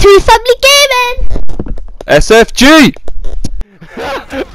to Family Gaming! SFG!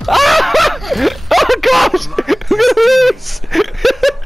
oh god!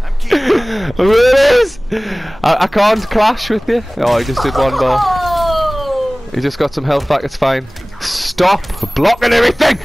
I'm gonna lose! I, I can't clash with you. Oh, I just did one more. Oh! He just got some health back, it's fine. Stop blocking everything!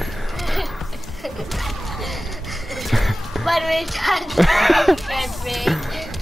When we touch every.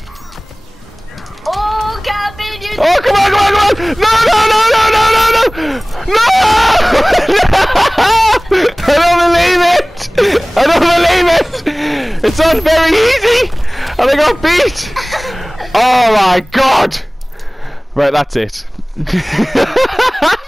Oh, Gavin, you. Oh, come on, come on, come on! No, no, no, no, no, no, no! No! I don't believe it! I don't believe it! It's not very easy! And I got beat! Oh my god! Right, that's it.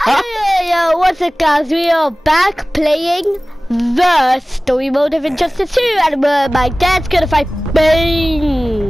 Hey, yo, what's up, guys? We are back playing the story mode of Injustice 2, and uh, my dad's gonna fight Bane!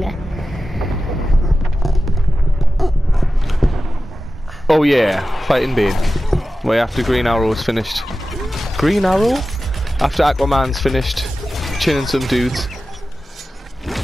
Oh yeah, fighting Bane. Way after Green Arrow's finished. Green Arrow? After Aquaman's finished chinning some dudes.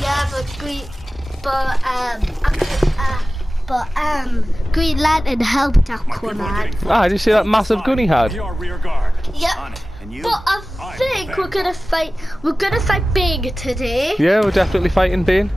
Yeah, but Green, but um, uh, but um, Green Lantern helped Aquaman. Ah, did you see that massive gun he had? Your rear guard. Yep. On it. And you? But I think we're gonna fight. We're gonna fight Big today. Yeah, we're definitely fighting Bane.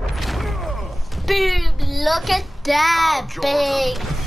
Boom! Look at that, Big.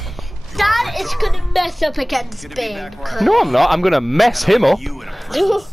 That is gonna mess up against Big. No, I'm not. I'm gonna mess him up. You and a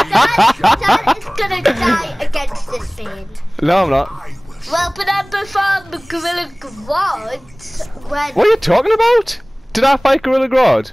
Dad, Dad is gonna die against this Big. No, I'm not. Well, but I'm from Gorilla Grodd. When What are you talking about? Did I fight Gorilla Grodd?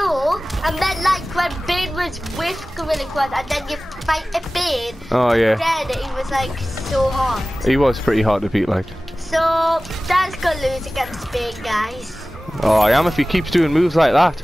No, I meant like when Bane was with Gorilla Grodd, and then you fight a Bane. Oh yeah, Then he was like so hard. he was pretty hard to beat. Like, So Dad's gonna lose against Bane, guys. oh, I am if he keeps doing moves like that.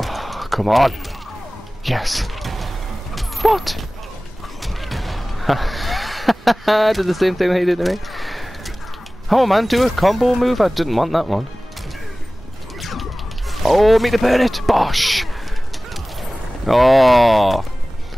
Oh, come on. Yes. What? I did the same thing that he did to me. Oh man, do a combo move. I didn't want that one. Oh, me to burn it. Bosh. Oh.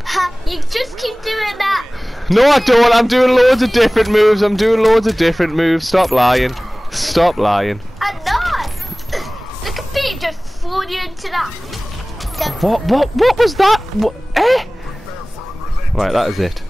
Ha, you just keep doing that. No, I don't. I'm doing loads of different moves. I'm doing loads of different moves. Stop lying. Stop lying. I'm not. Look at me, just throwing you into that. What? What? What was that? What? Eh? Right, that is it.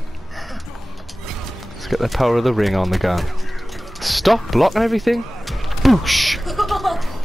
Let's get the power of the ring on the gun. Stop blocking everything. Boosh.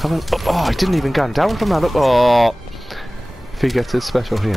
Haven't. Oh, oh, I didn't even gun down from that. Up. Oh. If he gets his special here.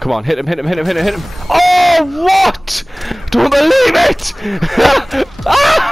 Come on, hit him, hit him, hit him, hit him, hit him. Oh, what? Don't believe it! ah!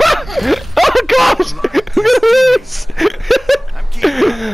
Oh, God! I'm gonna lose! I'm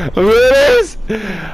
I'm gonna lose!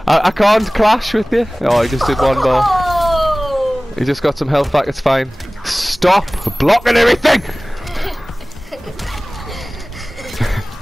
I, I can't clash with you. Oh, he just did one more. Oh! He just got some health back, it's fine. Stop blocking everything!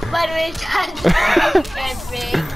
Touch.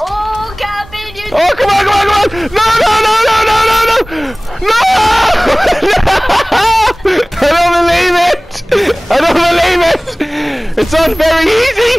Oh, Gavin, you. Oh, come on, come on, come on! No, no, no, no, no, no, no! No! no! I don't believe it! I don't believe it! It's not very easy!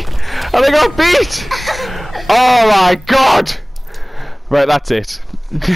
And I got beat! Oh my god! Right, that's it. Guys,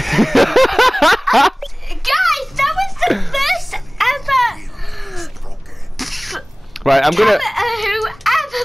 that was the first ever. right, I'm gonna. Uh,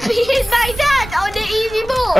Beat my dad on the easy ball?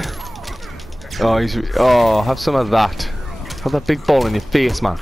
Oh, he's. Oh, have some of that. Have that big ball in your face, man.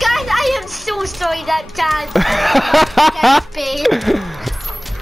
Guys, I am so sorry that dad.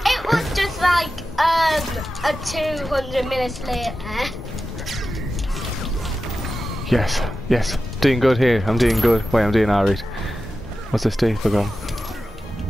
It was just like um a 200 minutes later. Yes, yes. Doing good here. I'm doing good. Wait, I'm doing alright. What's this do? Forgot.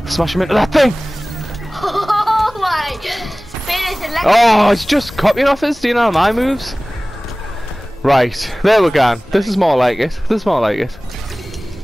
Smash him into that thing! Oh my! Oh, it's just copying off his. Do you know my moves? Right, there we go. This is more like it. This is more like it.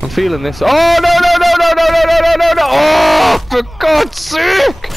I'm feeling this. Oh no no no no no no no no no no! Oh, for God's sake!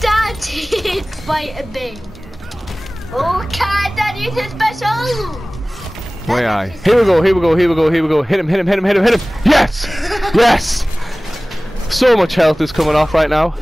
Dad did fight a big. Oh, can Dad use his special? My eye! Here we go, here we go, here we go, here we go. Hit him, hit him, hit him, hit him, hit him. Yes! yes! So much health is coming off right now.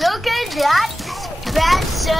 Look at that special!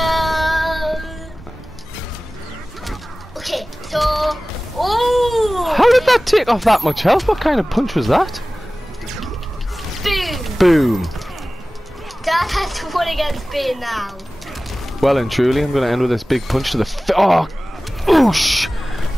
Okay, so... Oh! How did that take off that much health? What kind of punch was that? Boom! Boom! That has to win against me now. Well and truly, I'm gonna end with this big punch to the fi- Oh! Oosh!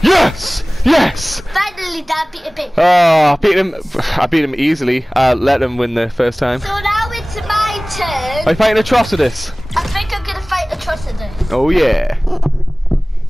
Yes! Yes! Finally, Dad beat a bit. Oh, I beat him. I beat him easily. I let him win the first time. So now it's my turn. Are you fighting Atrocitus? I think I'm gonna fight Atrocitus. Oh yeah.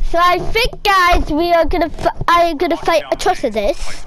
So I think, guys, we are gonna f- I'm gonna fight Atrocitus,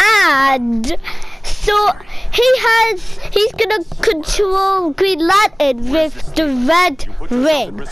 and so he has he's gonna control Green Lantern with the red ring.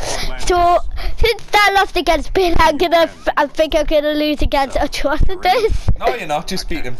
So since I lost against Bill, I'm gonna I think I'm gonna lose against Atrocitus. No, you're not. Just beat him.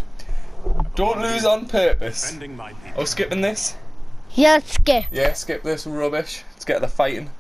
Don't lose on purpose. Defending my people. Oh, skipping this? Yeah, skip. Yeah, skip this rubbish. Let's get the fighting.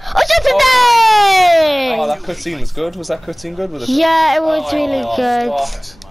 Oh, Atrocitus! Oh. oh, that cutscene was good. Was that cutscene good? with it? Yeah, it was oh, really Oh, good.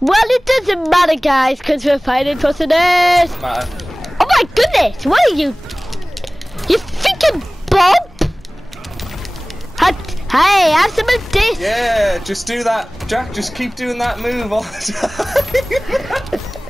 Well, it doesn't matter, guys, because we're fighting Atrocitus. Matter. Oh my goodness, what are you? You freaking Bob? Hey, have some of this. Yeah, just do that, Jack. Just keep doing that move all the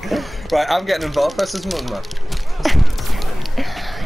time. right, I'm getting involved. This is mum, man.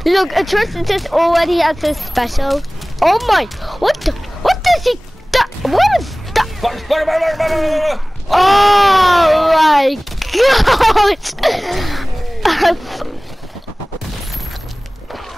Look, Atrocitus already has a special. Oh my, what the, what does he, that, what is that? Oh my god!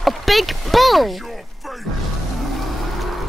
a big bull.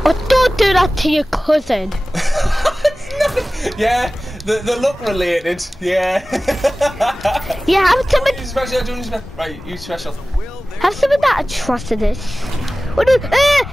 Oh, don't do that to your cousin. yeah, the the look related. Yeah. Yeah, have some of special, special. Right, you special. Have some of that atrocitus. What do, uh,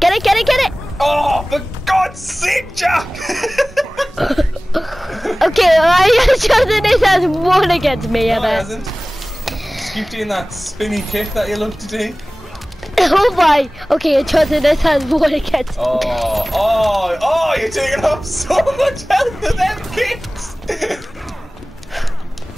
get it, get it, get it. Oh, for God's sake, Jack! Okay, my this has won against me, no, it hasn't. Just keep doing that spinny kick that you love to do. oh my. Okay, atrocitus has won against. Oh, oh, oh, you're taking off so much health with them kicks!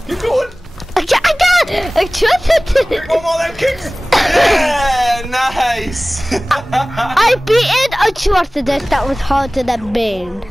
Keep going. I can't, I can't. Atrocitus. One more them kicks! Yeah, nice! I beat atrocitus that was harder than me.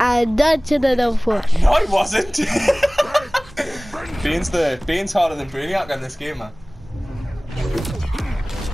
And that's another one. no, it wasn't. Bane's the Bane's harder than Brainiac in this game, man.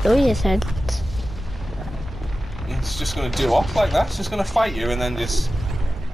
Oh, yes, sir. It's just gonna do off like that. It's just gonna fight you and then just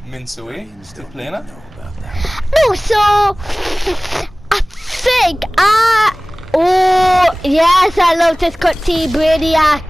mince away. Still playing it. No, so I think I. Oh yes, I love this cutscene, Brainiac.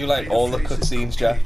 You like all the cutscenes, Jack.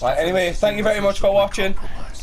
Right, anyway, thank you very much for watching.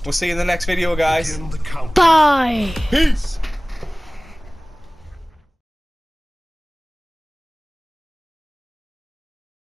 We'll see you in the next video, guys. Bye. Peace!